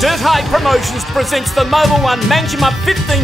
Dirt High Promotions presents the Mobil 1 Manjimup 15,000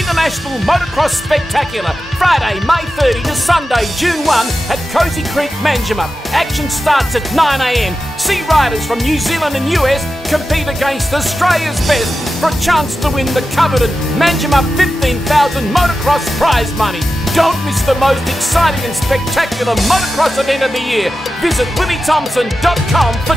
International Motocross Spectacular, Friday, May 30 to Sunday, June 1 at Cozy Creek, Manjimup. Action starts at 9am. See riders from New Zealand and US compete against Australia's best for a chance to win the coveted Manjimup 15,000 motocross prize money. Don't miss the most exciting and spectacular motocross event of the year. Visit williethompson.com for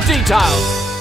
details.